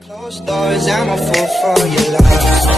Closed doors, I'm a fool for your love.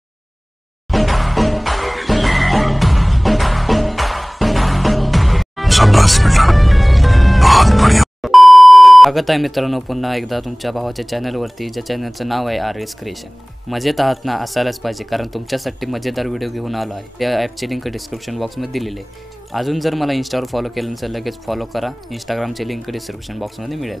स्वागत आहे मित्रांनो पुन्हा एकदा तुमच्या भावाच्या चॅनलवरती ज्या चॅनलचं नाव आहे आर एस क्रिएशन मजेत आहात ना? असायलाच पाहिजे कारण तुमच्यासाठी मजेदार व्हिडिओ घेऊन आलो आहे. त्या ॲपची लिंक डिस्क्रिप्शन बॉक्समध्ये दिलेली आहे. अजून जर मला इंस्टावर फॉलो केलं नसेल लगेच फॉलो करा. इंस्टाग्रामची लिंक डिस्क्रिप्शन बॉक्समध्ये मिळेल.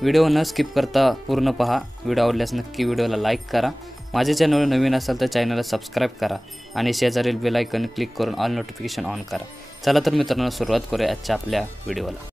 व्हिडिओ न स्किप करता पूर्ण पहा. व्हिडिओ आवडल्यास नक्की व्हिडिओला लाईक करा. माझे चॅनल नवीन असाल तर चॅनलला सबस्क्राईब करा आणि शेजारील बेल आयकन क्लिक करून ऑल नोटिफिकेशन ऑन करा. चला तर मित्रांनो सुरुवात करूया आजच्या आपल्या व्हिडिओला.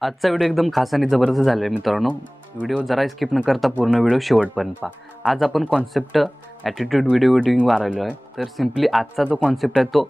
आजचा व्हिडिओ एकदम खास आणि जबरदस्त झाला आहे मित्रांनो. व्हिडिओ जरा स्किप न करता पूर्ण व्हिडिओ शेवटपर्यंत पहा. आज आपण कॉन्सेप्ट ॲटिट्यूड व्हिडिओ एडिटिंगवर आलेलो आहे. तर सिम्पली आजचा जो कॉन्सेप्ट आहे तो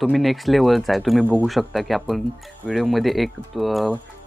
तुम्ही नेक्स्ट लेवलचा आहे. तुम्ही बघू शकता की आपण व्हिडिओमध्ये एक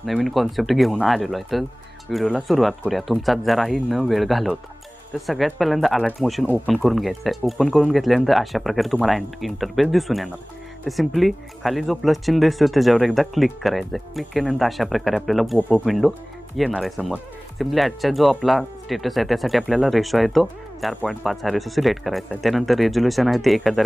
नवीन कॉन्सेप्ट घेऊन आलेलो आहे. तर व्हिडिओला सुरुवात करूया. तुमचा जराही न वेळ घालवता. तर सगळ्यात पहिल्यांदा अलर्ट मोशन ओपन करून घ्यायचं आहे ओपन करून घेतल्यानंतर अशा प्रकारे तुम्हाला इंटरफेस दिसून येणार आहे. तर सिम्पली खाली जो प्लस चिन्ह दिसतो त्याच्यावर एकदा क्लिक करायचं आहे क्लिक केल्यानंतर अशा प्रकारे आपल्याला पॉपअप विंडो येणार आहे समोर. सिम्पली आजचा जो आपला स्टेटस आहे त्यासाठी आपल्याला रेशो आहे तो चार पॉईंट पाच हा रेशो सिलेक्ट करायचा आहे. त्यानंतर रेझोल्युशन आहे ते एक हजार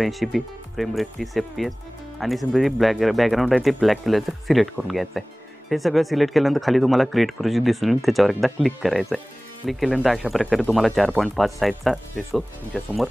ऐंशी पी फ्रेम रेट तीस एफ पी एस आणि सिम्पली ब्लॅक बॅकग्राऊंड आहे ते ब्लॅक कलरचं सिलेक्ट करून घ्यायचं आहे. हे सगळं सिलेक्ट केल्यानंतर खाली तुम्हाला क्रिएट प्रोजेक्ट दिसून येईल त्याच्यावर एकदा क्लिक करायचं आहे क्लिक केल्यानंतर अशा प्रकारे तुम्हाला चार पॉईंट पाच साईजचा रेसो तुमच्यासमोर.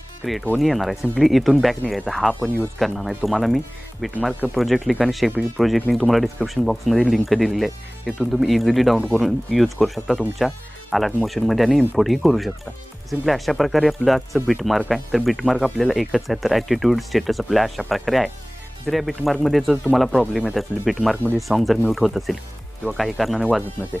क्रिएट होऊन येणार आहे. सिम्पली इथून बॅक निघायचा. हा पण यूज करणार नाही. तुम्हाला मी बिटमार्क प्रोजेक्ट लिंक आणि शेपिंग प्रोजेक्ट लिंक तुम्हाला डिस्क्रिप्शन बॉक्समध्ये लिंक दिलेली आहे. तिथून तुम्ही इझिली डाउनलोड करून यूज करू शकता. तुमच्या अलर्ट मोशनमध्ये आणि इम्पोर्टही करू शकता. सिम्पली अशा प्रकारे आपलं आजचं बिटमार्क आहे. तर बिटमार्क आपल्याला एकच आहे. तर ॲटिट्यूड स्टेटस आपल्या अशा प्रकारे आहे. जर या बिटमार्कमध्ये जर तुम्हाला प्रॉब्लेम येत असेल बिटमार्कमध्ये सॉन्ग जर म्यूट होत असेल किंवा काही कारणाने वाजत नसेल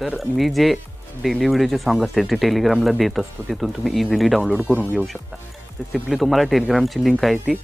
तर मी जे डेली व्हिडिओचे सॉन्ग असते ते टेलिग्रामला देत असतो. तिथून तुम्ही इझिली डाउनलोड करून घेऊ शकता. तर सिम्पली तुम्हाला टेलिग्रामची लिंक आहे ती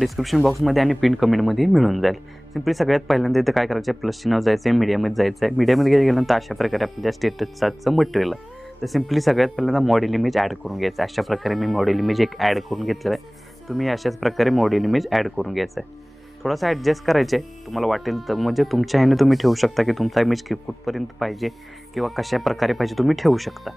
डिस्क्रिप्शन बॉक्समध्ये आणि पिन कमेंटमध्ये मिळून जाईल. सिम्पली सगळ्यात पहिल्यांदा इथं काय करायचं आहे? प्लस नाव जायचं आहे मीडियामध्ये जायचं आहे. मीडियामध्ये गेल्यानंतर अशा प्रकारे आपल्या स्टेटसचं मटेरियल आहे. तर सिम्पली सगळ्यात पहिल्यांदा मॉडेल इमेज ॲड करून घ्यायचं आहे. अशा प्रकारे मी मॉडेल इमेज एक ॲड करून घेतलेलं आहे. तुम्ही अशाच प्रकारे मॉडेल इमेज ॲड करून घ्यायचं आहे. थोडासा ॲडजस्ट करायचे. तुम्हाला वाटेल तर म्हणजे तुमच्या ह्याने तुम्ही ठेवू शकता की तुमचा इमेज कि कुठपर्यंत पाहिजे किंवा कशा प्रकारे पाहिजे तुम्ही ठेवू शकता.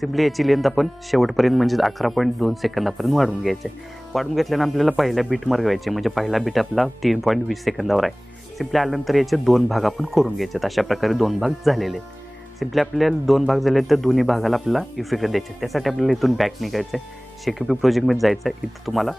सिम्पली याची लेंथ आपण शेवटपर्यंत म्हणजे अकरा पॉईंट दोन सेकंदापर्यंत वाढून घ्यायचे. वाढून घेतल्यानं आपल्याला पहिला बीट मार्क म्हणजे पहिला बीट आपला तीन पॉईंट वीस सेकंदावर आहे. सिम्पली आल्यानंतर याचे दोन भाग आपण करून घ्यायचे. अशा प्रकारे दोन भाग झालेले आहेत. सिम्पली आपल्याला दोन भाग झाले तर दोन्ही भागाला आपल्याला इफेक्ट द्यायचे. त्यासाठी आपल्याला इथून बॅक निघायचं आहे शेकेपी प्रोजेक्टमध्ये जायचं आहे इथं तुम्हाला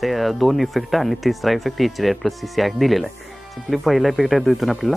से दोन इफेक्ट आणि तिसरा effect H D R plus C C I दिलेला आहे. सिम्पली पहिला इफेक्ट आहे तो इथून आपल्याला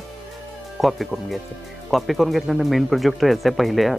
कॉपी करून घ्यायचं आहे. कॉपी करून घेतल्यानंतर मेन प्रोजेक्टर यायचं आहे पहिल्या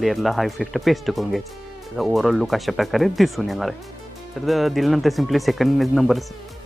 लेअरला हा इफेक्ट पेस्ट करून घ्यायचा त्याचा ओव्हरऑल लुक अशा प्रकारे दिसून येणार आहे. तर दिल्यानंतर सिम्पली सेकंड नंबर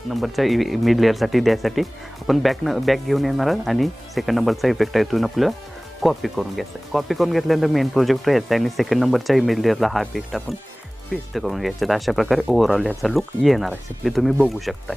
नंबरच्या मिड लेअरसाठी द्यायसाठी आपण बॅक न बॅक घेऊन येणार आहे आणि सेकंड नंबरचा इफेक्ट आहे इथून आपल्याला कॉपी करून घ्यायचा आहे. कॉपी करून घेतल्यानंतर मेन प्रोजेक्टर यायचा आहे आणि सेकंड नंबरच्या इमेज लेअरला हा इफेक्ट आपण पेस्ट करून घ्यायचं. अशा प्रकारे ओव्हरऑल ह्याचा लुक येणार आहे. सिम्पली तुम्ही बघू शकताय.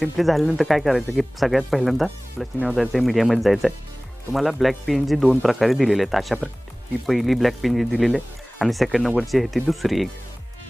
सिम्पली झाल्यानंतर काय करायचं की सगळ्यात पहिल्यांदा प्लस जायचं आहे मीडियामध्ये जायचं आहे तुम्हाला ब्लॅक पेन जी दोन प्रकारे दिलेले आहेत. अशा प्रकारे ही पहिली ब्लॅक पेन जी दिलेली आहे आणि सेकंड नंबरची आहे ती दुसरी एक.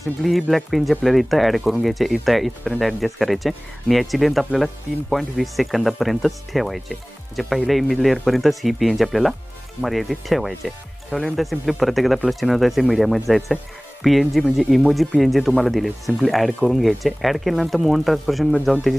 सिम्पली ही ब्लॅक पेन जी आपल्याला इथं ॲड करून घ्यायची इथं इथपर्यंत ॲडजस्ट करायचे आणि याची लेंथ आपल्याला तीन पॉईंट वीस सेकंदापर्यंतच ठेवायचे म्हणजे पहिल्या इमेज लेअरपर्यंतच ही पेन जी आपल्याला मर्यादित ठेवायचे ठेवल्यानंतर सिम्पली परत एकदा प्लस चिन्ह जायचं मीडियामध्ये जायचं आहे पी एन जी म्हणजे इमोजी पी एन जी तुम्हाला दिले. सिम्पली ॲड करून घ्यायचे. ॲड केल्यानंतर मोहन ट्रान्सपोर्शनमध्ये जाऊन त्याची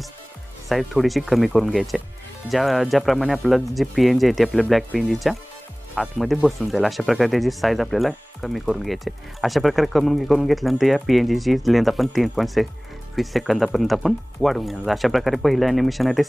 साईज थोडीशी कमी करून घ्यायची. ज्या ज्याप्रमाणे आपलं जे पी एन जी आहे ते आपल्या ब्लॅक पी एन जीच्या आतमध्ये बसून जाईल. अशा प्रकारे त्याची साईज आपल्याला कमी करून घ्यायची. अशा प्रकारे कमी करून घेतल्यानंतर या पी एन जीची लेंथ आपण तीन पॉईंट से वीस सेकंदापर्यंत आपण वाढवून घेणार. अशा प्रकारे पहिलं ॲनिमेशन आहे ते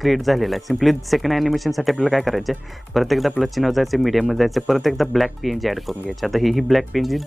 क्रिएट झालेलं आहे. सिम्पली सेकंड ॲनिमेशनसाठी आपल्याला काय करायचं आहे? परत एकदा प्लस चिन्ह जायचं मीडियममध्ये जायचं परत एकदा black P N G add करून घ्यायची. आता ही ही ब्लॅक पी एन जी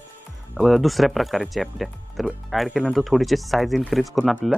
दुसऱ्या प्रकारची आपल्या तर ॲड केल्यानंतर थोडीशी साईज इन्क्रीज करून आपल्याला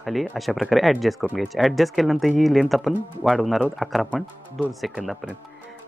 खाली अशा प्रकारे ॲडजस्ट करून घ्यायची. ॲडजस्ट केल्यानंतर ही लेंथ आपण वाढवणार आहोत अकरा पॉईंट दोन सेकंदापर्यंत.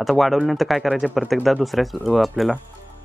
आता वाढवल्यानंतर काय करायचं? प्रत्येकदा दुसऱ्या आपल्याला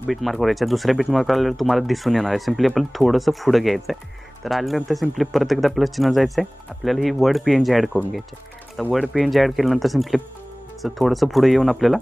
बीट मार्क करायचं दुसऱ्या बीट मार्क आल्यावर तुम्हाला दिसून येणार आहे. सिम्पली आपण थोडंसं पुढं घ्यायचं आहे तर आल्यानंतर सिम्पली परत एकदा प्लस चिन्ह जायचं आहे आपल्याला ही word P N G add करून घ्यायची आहे. तर word P N G add केल्यानंतर सिम्पली थोडंसं पुढे येऊन आपल्याला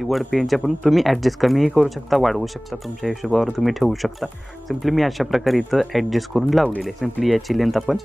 ती वर्ड पेनच्या पण तुम्ही ॲडजस्ट कमीही करू शकता वाढवू शकता. तुमच्या हिशोबावर तुम्ही ठेवू शकता. सिम्पली मी अशा प्रकारे इथं ॲडजस्ट करून लावलेली. आहे सिम्पली याची लेंथ आपण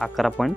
अकरा पॉईंट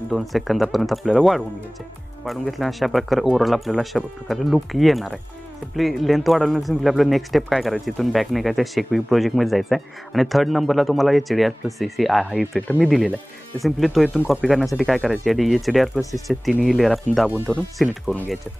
दोन सेकंदापर्यंत आपल्याला वाढवून घ्यायचे वाढवून घेतल्या अशा प्रकारे ओव्हरऑल आपल्याला अशा प्रकारे लुक येणार आहे. आपली लेंथ वाढवल्यानंतर सिम्पली आपलं नेक्स्ट स्टेप काय करायची? इथून बॅक निघायचं आहे शेकवी प्रोजेक्टमध्ये जायचं आहे आणि थर्ड नंबरला तुम्हाला H D R plus C C I हा इफेक्ट मी दिलेला आहे. तर सिम्पली तो इथून कॉपी करण्यासाठी काय करायचे? आणि एच डी आर प्लस सीचे तिन्ही लेअर आपण दाबून धरून सिलेक्ट करून घ्यायचे.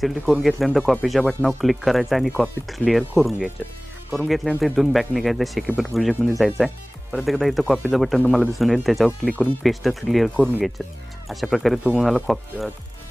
सिलेक्ट करून घेतल्यानंतर कॉपीच्या बटनावर क्लिक करायचं आणि कॉपी लेअर करून घ्यायचे. करून घेतल्यानंतर इथून बॅक निघायचं आहे शेकवी प्रोजेक्टमध्ये जायचं आहे परत एकदा इथं कॉपीचं बटन तुम्हाला दिसून येईल त्याच्यावर क्लिक करून पेस्ट क्लिअर करून घ्यायचे. अशा प्रकारे तुम्हाला कॉपी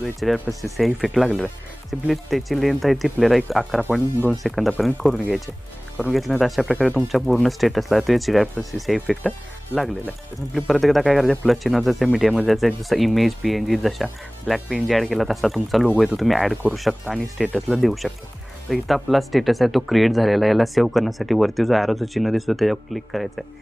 जो H D R plus C effect लागलेला आहे. सिम्पली त्याची लेंथ आहे ती आपल्याला एक अकरा पॉईंट दोन सेकंदापर्यंत करून घ्यायचे. करून घेतल्यानंतर अशा प्रकारे तुमच्या पूर्ण स्टेटसला तो H D R plus C effect लागलेला आहे. सिम्पली परत एकदा काय करायचं प्लस चिन्ह जसं मीडियामध्ये जायचं आहे जसं इमेज पी एन जी जशा black P N G add केला तसा तुमचा लोगो आहे तो तुम्ही ॲड करू शकता आणि स्टेटसला देऊ शकता. तर इथं आपला स्टेटस आहे तो क्रिएट झालेला आहे. याला सेव्ह करण्यासाठी वरती जो ॲरोचं चिन्ह दिसतो त्याच्यावर क्लिक करायचं आहे.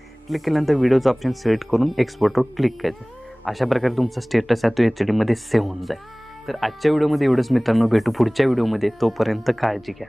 क्लिक केल्यानंतर व्हिडिओचं ऑप्शन सिलेक्ट करून एक्सपोर्टवर क्लिक करायचं अशा प्रकारे तुमचा स्टेटस आहे तो एच डीमध्ये सेव्ह होऊन जाईल. तर आजच्या व्हिडिओमध्ये एवढंच मित्रांनो. भेटू पुढच्या व्हिडिओमध्ये. तोपर्यंत काळजी घ्या.